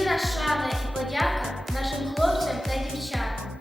щира шана і подяка нашим хлопцям та дівчатам.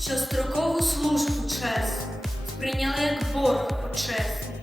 що строкову службу чесну сприйняли як борг почесний.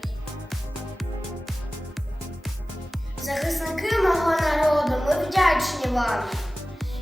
Захисники мого народу, ми вдячні вам.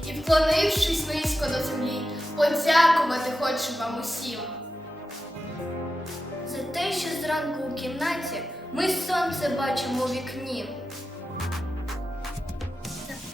І вклонившись низько до землі, подякувати хочу вам усім. За те, що зранку у кімнаті ми сонце бачимо у вікні.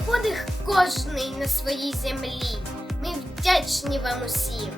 Подих кожний на своїй землі. Ми вдячні вам усім.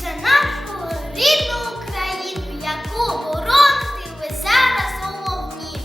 За нашу рідну Україну, яку бороните ви зараз у вогні.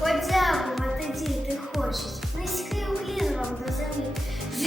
Подякувати діти хочуть. Низький уклін вам до землі. Зі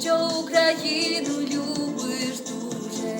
що Україну любиш дуже,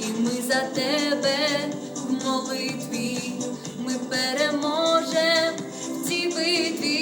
і ми за тебе в молитві, ми переможем в цій битві.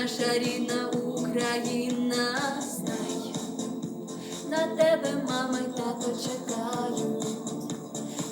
Наша рідна Україна. Знай, на тебе мама й тато чекають,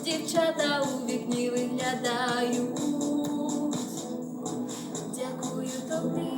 дівчата у вікні виглядають. Дякую тобі,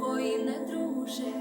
воїне друже,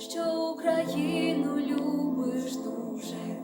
що Україну любиш дуже.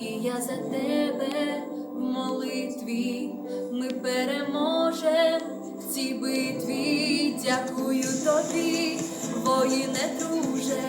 І я за тебе в молитві, ми переможем в цій битві дякую тобі, воїне друже,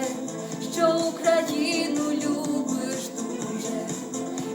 що Україну любиш дуже,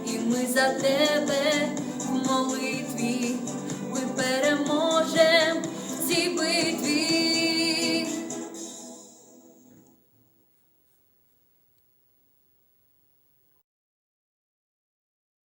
і ми за тебе в молитві ми переможемо.